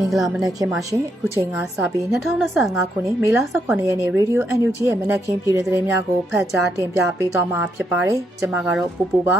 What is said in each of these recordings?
မင်္ဂလာမနက်ခင်းပါရှင်အခုချိန်ကစပြီး2025ခုနှစ်မေလ18ရက်နေ့ Radio NUG ရဲ့မနက်ခင်းပြည်တွင်သတင်းများကိုဖတ်ကြားတင်ပြပေးသွားမှာဖြစ်ပါတယ်ကျွန်မကတော့ပူပူပါ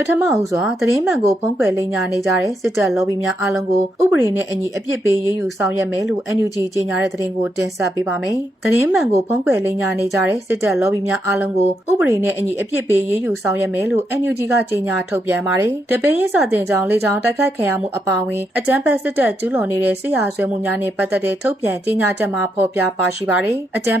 ပထမဦးစွာသတင်းမှန်ကိုဖုံးကွယ်လိမ်ညာနေကြတဲ့စစ်တပ်လော်ဘီများအားလုံးကိုဥပဒေနဲ့အညီအပြစ်ပေးရေးယူဆောင်ရွက်မယ်လို့ NUG ကြေညာတဲ့သတင်းကိုတင်ဆက်ပေးပါမယ်။သတင်းမှန်ကိုဖုံးကွယ်လိမ်ညာနေကြတဲ့စစ်တပ်လော်ဘီများအားလုံးကိုဥပဒေနဲ့အညီအပြစ်ပေးရေးယူဆောင်ရွက်မယ်လို့ NUG ကကြေညာထုတ်ပြန်ပါတယ်။တပင်းရေးစာတင်ကြောင်းလေကြောင်းတိုက်ခတ်ခံရမှုအပါအဝင်အကြမ်းဖက်စစ်တပ်ကျူးလွန်နေတဲ့စစ်ရာဇဝဲမှုများနဲ့ပတ်သက်တဲ့ထုတ်ပြန်ကြေညာချက်မှာဖော်ပြပါရှိပါတယ်။အကြမ်း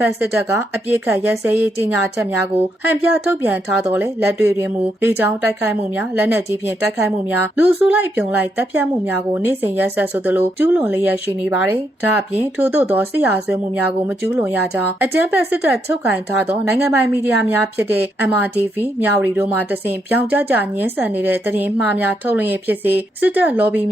ဖက်စစ်တပ်ကအပြစ်ခတ်ရက်စဲရေးကြေညာချက်များကိုဟန်ပြထုတ်ပြန်ထားတော်လဲလက်တွေ့တွင်မူလေကြောင်းတိုက်ခိုက်မှုများလက်နက်ကြီးဖြင့်တိုက်ခိုက်မှုများလူစုလိုက်ပြုံလိုက်တပ်ဖြတ်မှုများကိုနေ့စဉ်ရက်ဆက်ဆိုသလိုကျူးလွန်လျက်ရှိနေပါတယ်။ဒါအပြင်ထို့သောသောစစ်ရာဇဝဲမှုများကိုမကျူးလွန်ရကြောင်းအကြမ်းဖက်စစ်တပ်ချုပ်ကင်ထားသောနိုင်ငံပိုင်မီဒီယာများဖြစ်တဲ့ MRTV မြောက်ရီတို့မှတဆင့်ပြောင်ကြကြညှင်းဆန်နေတဲ့သတင်းမှားများထုတ်လွှင့်ရဖြစ်စေစစ်တပ်လော်ဘီ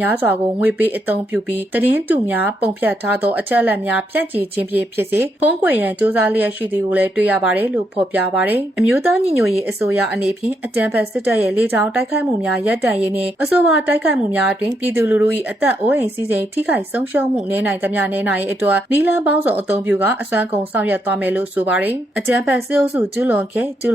များစွာကိုငွေပေးအသုံးပြုပြီးသတင်းတူများပုံဖြတ်ထားသောအချက်အလက်များဖြန့်ချီခြင်းဖြင့်ဖြစ်စေဖုံးကွယ်ရန်စ조사လျက်ရှိသည်ကိုလည်းတွေ့ရပါတယ်လို့ဖော်ပြပါတယ်။အမျိုးသားညီညွတ်ရေးအစိုးရအနေဖြင့်အကြမ်းဖက်စစ်တပ်ရဲ့လေကြောင်းတိုက်ခိုက်မှုများရပ်တန့်ရေးနှင့်အဆိုပါတိုက်ခိုက်မှုများအတွင်ပြည်သူလူထု၏အသက်အိုးအိမ်စီးစိမ်ထိခိုက်ဆုံးရှုံးမှုနေနိုင်သမျှနေနိုင်ရေးအတွက်နီလန်ပေါင်းစုံအသုံးပြုကအစွမ်းကုန်ဆောင်ရွက်သွားမယ်လို့ဆိုပါတယ်။အကြမ်းဖက်စစ်အုပ်စုကျူးလွန်ခဲ့ကျူး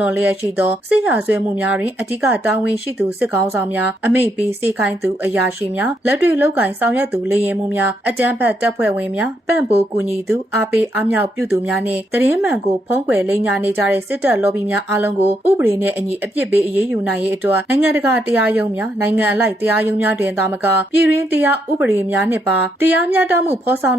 လွန်လျက်ရှိသောစစ်ရာဇဝဲမှုများတွင်အထူးတာဝန်ရှိသူစစ်ကောင်းဆောင်များအမိတ်ပေးစေခိုင်းသူအရာရှိများလက်တွေ့လောက်ကင်ဆောင်ရွက်သူလေရင်မှုများအကြမ်းဖက်တပ်ဖွဲ့ဝင်များပန့်ပိုးကူညီသူအားပေးအားမြောက်ပြုသူများနှင့်တရင်မှန်ကိုဖုံးကွယ်လိမ်ညာနေကြတဲ့စစ်တပ်လော်ဘီများအားလုံးကိုဥပဒေနဲ့အညီအပြစ်ပေးအရေးယူနိုင်ရေးအတွက်နိုင်ငံတကာတရားရုံးများနိုင်ငံအလိုက်တရားရုံးများတွင်သာမကပြည်တွင်းတရားဥပဒေများနှင့်ပါတရားမျှတမှုဖော်ဆောင်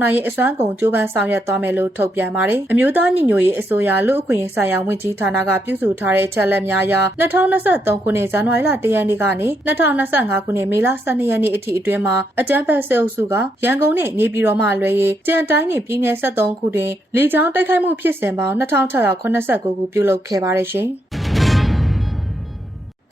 နိုင်ရေးအစွမ်းကုန်ကြိုးပမ်းဆောင်ရွက်သွားမယ်လို့ထုတ်ပြန်ပါတယ်။အမျိုးသားညီညွတ်ရေးအစိုးရလူ့အခွင့်အရေးဆိုင်ရာဝန်ကြီးဌာနကပြုစုထားတဲ့အချက်အလက်များအရ2023ခုနှစ်ဇန်နဝါရီလ1ရက်နေ့ကနေ2025ခုနှစ်မေလ12ရက်နေ့အထိအတွင်းမှာအကြမ်းဖက်စစ်အုပ်စုကရန်ကုန်နဲ့နေပြည်တော်မှလွဲ၍ကြံတိုင်းနှင့်ပြည်내73ခုတွင်လေကြောင်းတိုက်ခိုက်မှုဖြစ်စဉ်ပေါင်း2689ခုပြုလုပ်ခဲ့ပါတယ်ရှင်။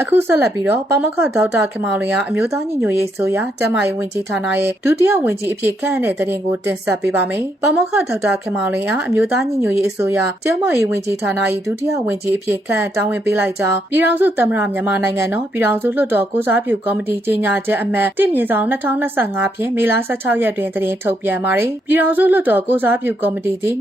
အခုဆက်လက်ပြီးတော့ပါမခဒေါက်တာခင်မောင်လင်ကအမျိုးသားညီညွတ်ရေးဆိုရာကျန်းမာရေးဝန်ကြီးဌာနရဲ့ဒုတိယဝန်ကြီးအဖြစ်ခန့်အပ်တဲ့တဲ့တင်ကိုတင်ဆက်ပေးပါမယ်။ပါမခဒေါက်တာခင်မောင်လင်ကအမျိုးသားညီညွတ်ရေးအစိုးရကျန်းမာရေးဝန်ကြီးဌာန၏ဒုတိယဝန်ကြီးအဖြစ်ခန့်အပ်တာဝန်ပေးလိုက်ကြောင်းပြည်ထောင်စုသမ္မတမြန်မာနိုင်ငံတော်ပြည်ထောင်စုလွှတ်တော်ကိုစားပြုကော်မတီကြီးညာချက်အမှတ်1မြင်းဆောင်2025ဖြင့်မေလ16ရက်တွင်တင်ထုတ်ပြန်ပါတယ်။ပြည်ထောင်စုလွှတ်တော်ကိုစားပြုကော်မတီသည်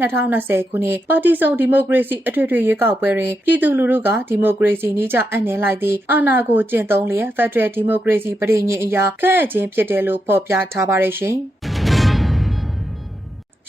2020ခုနှစ်ပါတီစုံဒီမိုကရေစီအထွေထွေရွေးကောက်ပွဲတွင်ပြည်သူလူထုကဒီမိုကရေစီနည်းကျအနှင်းလိုက်သည့်အာဏာကိုကျင့်သုံးလျက် Federal Democracy ပြည်ညင်အရာခန့်အပ်ခြင်းဖြစ်တယ်လို့ ဖော်ပြထားပါတယ်ရှင်။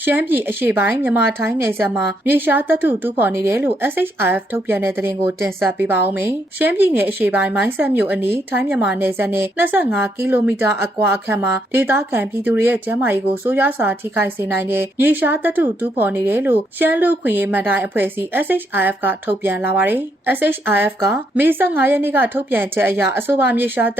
ရှမ်းပြည်အရှေ့ပိုင်းမြန်မာထိုင်းနယ်စပ်မှာမြေရှားတပ်ထုတူးဖော်နေတယ်လို့ SHRF ထုတ်ပြန်တဲ့သတင်းကိုတင်ဆက်ပေးပါဦးမယ်။ရှမ်းပြည်နယ်အရှေ့ပိုင်းမိုင်းဆက်မြို့အနီးထိုင်းမြန်မာနယ်စပ်နဲ့25ကီလိုမီတာအကွာအခန့်မှာဒေသခံပြည်သူတွေရဲ့ကျန်းမာရေးကိုဆိုးရွားစွာထိခိုက်စေနိုင်တဲ့မြေရှားတပ်ထုတူးဖော်နေတယ်လို့ရှမ်းလူခွင့်ရေးမှတ်တိုင်းအဖွဲ့အစည်း SHRF ကထုတ်ပြန်လာပါတယ်။ SHRF ကမေ15ရက်နေ့ကထုတ်ပြန်ချက်အရအဆိုပါမြေရှားတ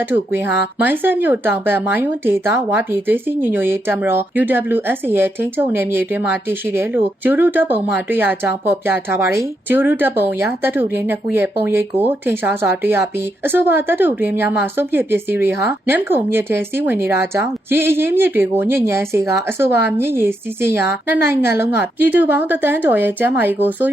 ပ်ထုကွင်းဟာမိုင်းဆက်မြို့တောင်ဘက်မိုင်းယွန်းဒေသဝါပြည်သွေးစည်းညညရေးတပ်မတော် UWSA ရဲ့ထိန်းချုပ်နယ်မြေအတွင်းမှာတည်ရှိတယ်လို့ဂျိုဒုတပ်ပုံမှာတွေ့ရကြောင်းဖော်ပြထားပါတယ်။ဂျိုဒုတပ်ပုံအရတပ်ထုတွင်နှစ်ခုရဲ့ပုံရိပ်ကိုထင်ရှားစွာတွေ့ရပြီးအဆိုပါတပ်ထုတွင်များမှစွန့်ပစ်ပစ္စည်းတွေဟာနမ်ခုံမြစ်ထဲစီးဝင်နေတာကြောင့်ရေအရင်းမြစ်တွေကိုညှဉ်းညမ်းစေကအဆိုပါမြစ်ရေစီးဆင်းရာနှစ်နိုင်ငံလုံးကပြည်သူပေါင်းတသန်းကျော်ရဲ့ကျန်းမာရေးကိုဆိုး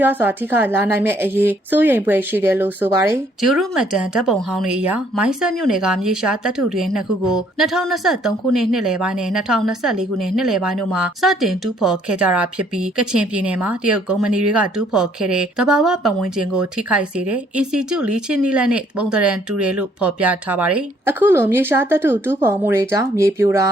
ရွားစွာထိခိုက်လာနိုင်မဲ့အရေးစိုးရိမ်ဖွယ်ရှိတယ်လို့ဆိုပါတယ်။ဂျိုဒုမတန်တပ်ပုံဟောင်းတွေအရမိုင်းဆက်မြို့နယ်ကမြေရှားတပ်ထုတွင်နှစ်ခုကို2023ခုနှစ်နှစ်လယ်ပိုင်းနဲ့2024ခုနှစ်နှစ်လယ်ပိုင်းတို့မှာစတင်တူးဖော်ခဲ့ကြတာဖြစ်ပြီးကချင်ပြည်နယ်မှာတရုတ်ကုမ္ပဏီတွေကတူးဖော်ခဲ့တဲ့တဘာဝပတ်ဝန်းကျင်ကိုထိခိုက်စေတဲ့ Institute လီချင်းနီလန်နဲ့ပုံသဏ္ဍာန်တူတယ်လို့ဖော်ပြထားပါတယ်။အခုလိုမြေရှားတပ်ထုတူးဖော်မှုတွေကြောင့်မြေပြိုတာ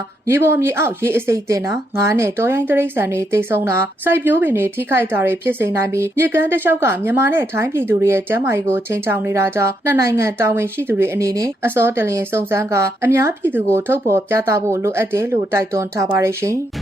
မြေပေါ်မြေအောက်ရေအစိတ်တင်တာငါးနဲ့တောရိုင်းတရိတ်ဆန်တွေတိတ်ဆုံးတာစိုက်ပျိုးပင်တွေထိခိုက်တာတွေဖြစ်စေနိုင်ပြီးမြစ်ကမ်းတစ်လျှောက်ကမြန်မာနဲ့ထိုင်းပြည်သူတွေရဲ့ကျန်းမာရေးကိုချိန်ချောင်နေတာကြောင့်နှစ်နိုင်ငံတာဝန်ရှိသူတွေအနေနဲ့အစောတလျင်စုံစမ်းကအများပြည်သူကိုထုတ်ဖော်ပြသဖို့လိုအပ်တယ်လို့တိုက်တွန်းထားပါတယ်ရှင်။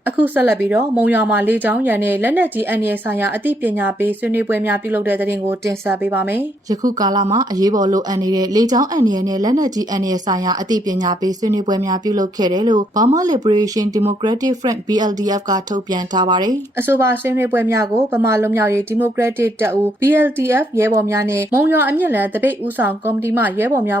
အခုဆက်လက်ပြီးတော့မုံရွာမှာလေကြောင်းရန်နဲ့လက်နက်ကြီးအန်ရဆိုင်ရာအသိပညာပေးဆွေးနွေးပွဲများပြုလုပ်တဲ့တဲ့တင်ကိုတင်ဆက်ပေးပါမယ်။ယခုကာလမှာအရေးပေါ်လိုအပ်နေတဲ့လေကြောင်းအန်ရနဲ့လက်နက်ကြီးအန်ရဆိုင်ရာအသိပညာပေးဆွေးနွေးပွဲများပြုလုပ်ခဲ့တယ်လို့ Burma Liberation Democratic Front BLDF ကထုတ်ပြန်ထားပါတယ်။အဆိုပါဆွေးနွေးပွဲများကိုဗမာလွတ်မြောက်ရေး Democratic တပ်ဦး BLDF ရဲဘော်များနဲ့မုံရွာအမြင့်လန်တပိတ်ဦးဆောင်ကော်မတီမှရဲဘော်များ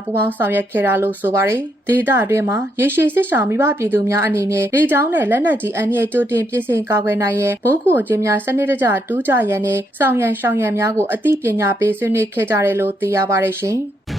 ပူးပေါင်းဆောင်ရွက်ခဲ့တာလို့ဆိုပါတယ်။ ဒေသအတွင်းမှာရေရှည်စစ်ဆောင်မိဘပြည်သူများအနေနဲ့လေကြောင်းနဲ့လက်နက်ကြီးအန်ရကြိုတင်ပြင်ဆင်ကာကွယ်နိုင်ရန်ဘုတ်ခုခြင်းများစနစ်တကျတူးကြရန်နဲ့ဆောင်ရန်ရှောင်ရန်များကိုအသိပညာပေးဆွေးနွေးခဲ့ကြတယ်လို့သိရပါတယ်ရှင်။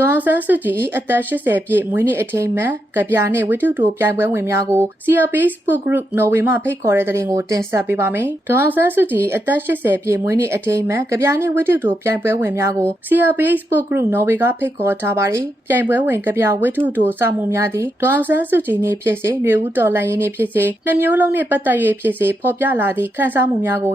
ဒေါအောင်ဆန်းစုကြည်၏အသက်80ပြည့်မွေးနေ့အထိမ်းအမှန်ကဗျာနှင့်ဝိထုတိုပြိုင်ပွဲဝင်များကို CRPH Sport Group Norway မှဖိတ်ခေါ်တဲ့တဲ့တင်ကိုတင်ဆက်ပေးပါမယ်။ဒေါအောင်ဆန်းစုကြည်အသက်80ပြည့်မွေးနေ့အထိမ်းအမှန်ကဗျာနှင့်ဝိထုတိုပြိုင်ပွဲဝင်များကို CRPH Sport Group Norway ကဖိတ်ခေါ်ထားပါတယ်။ပြိုင်ပွဲဝင်ကဗျာဝိထုတိုစမှုများသည့်ဒေါအောင်ဆန်းစုကြည်နေ့ဖြစ်စေ၊ຫນွေဦးတော်လှန်ရေးနေ့ဖြစ်စေနှမျိုးလုံးနှင့်ပတ်သက်၍ဖြစ်စေဖော်ပြလာသည့်ခန်းစားမှုများကို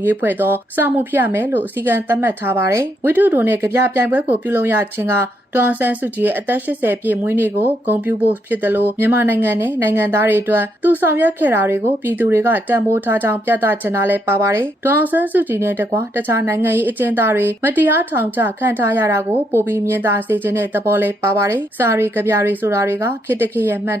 ရေးဖွဲ့သောစမှုဖြစ်ရမယ်လို့အစည်းအကမ်းသတ်မှတ်ထားပါတယ်။ဝိထုတိုနှင့်ကဗျာပြိုင်ပွဲကိုပြုလုပ်ရခြင်းက ဒေါ်ဆန်းစုကြည်ရဲ့အသက်80ပြည့်မွေးနေ့ကိုဂုဏ်ပြုဖို့ဖြစ်တယ်လို့မြန်မာနိုင်ငံနဲ့နိုင်ငံသားတွေအတွက်သူဆောင်ရွက်ခဲ့တာတွေကိုပြည်သူတွေကတန်ဖိုးထားကြောင်းပြသချင်တာလည်းပါပါတယ်။ဒေါ်ဆန်းစုကြည်နဲ့တကွတခြားနိုင်ငံရေးအကျဉ်းသားတွေမတရားထောင်ချခံထားရတာကိုပိုပြီးမြင်သာစေခြင်းတဲ့သဘောလည်းပါပါတယ်။စာရီကြပြတွေဆိုတာတွေကခေတ္တခေတ်ရဲ့မှတ်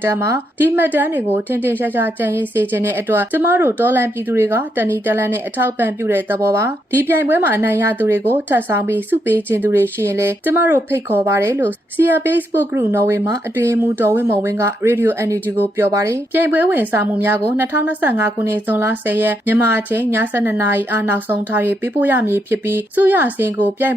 တမ်းမှာဒီမှတ်တမ်းတွေကိုထင်ထင်ရှားရှားကြံ့ရည်စေခြင်းတဲ့အတွက်ကျမတို့တော်လန်ပြည်သူတွေကတဏီတလန်နဲ့အထောက်ပံ့ပြုတဲ့သဘောပါ။ဒီပြိုင်ပွဲမှာအနိုင်ရသူတွေကိုထပ်ဆောင်ပြီးစုပေးခြင်းသူတွေရှိရင်လည်းကျမတို့ဖိတ်ခေါ်ပါပါတယ်လို့ Sia Facebook Group Norway မှာအတွင်းမူတော်ဝင်းမော်ဝင်းက Radio Energy ကိုပြောပါတယ်။ပြိုင်ပွဲဝင်စာမှုများကို2025ခုနှစ်ဇွန်လ10ရက်မြန်မာအချိန်ည7:00နာရီအားနောက်ဆုံးထား၍ပေးပို့ရမည်ဖြစ်ပြီးစုရစင်းကိုပြိုင်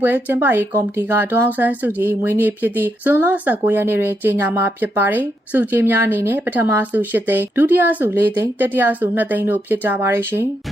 ပွဲကျင်းပရေးကော်မတီကဒေါအောင်ဆန်းစုကြည်မွေးနေ့ဖြစ်သည့်ဇွန်လ19ရက်နေ့တွင်ကြေညာမှာဖြစ်ပါတယ်။စုကြီးများအနေနဲ့ပထမစု8သိန်းဒုတိယစု4သိန်းတတိယစု2သိန်းတို့ဖြစ်ကြပါရရှင်။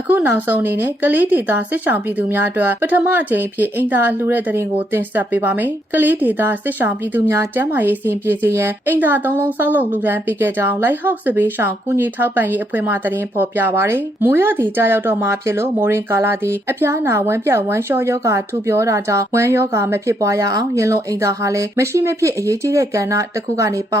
အခုနောက်ဆုံးအနေနဲ့ကလေးဒေတာစစ်ဆောင်ပြည်သူများအတွက်ပထမအကြိမ်အဖြစ်အင်တာလှူတဲ့တဲ့ရင်ကိုတင်ဆက်ပေးပါမယ်။ကလေးဒေတာစစ်ဆောင်ပြည်သူများကျန်းမာရေးစင်ပြည်စီရန်အင်တာသုံးလုံးဆောက်လုပ်လှူဒန်းပေးခဲ့ကြောင်း Lighthouse စစ်ပေးဆောင်ကုညီထောက်ပံ့ရေးအဖွဲ့မှတဲ့ရင်ဖော်ပြပါရယ်။မိုးရသည့်ကြားရောက်တော့မှဖြစ်လို့မိုးရင်ကာလာသည်အဖျားနာဝမ်းပြတ်ဝမ်းလျှောယောဂထူပြောတာကြောင့်ဝမ်းယောဂမဖြစ်ပွားရအောင်ရင်လုံးအင်တာဟာလည်းမရှိမဖြစ်အရေးကြီးတဲ့ကဏ္ဍတစ်ခုကနေပါ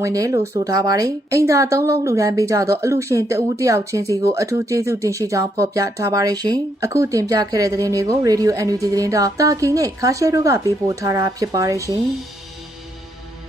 ဝင်တယ်လို့ဆိုထားပါရယ်။အင်တာသုံးလုံးလှူဒန်းပေးကြတော့အလူရှင်တဦးတယောက်ချင်းစီကိုအထူးကျေးဇူးတင်ရှိကြောင်းဖော်ပြထားပါရယ်ရှင်။အခုတင်ပြခဲ့တဲ့သတင်းတွေကို Radio NUG သတင်းတော့တာကီနဲ့ခါရှဲတို့ကပေးပို့ထားတာဖြစ်ပါတယ်ရှင်။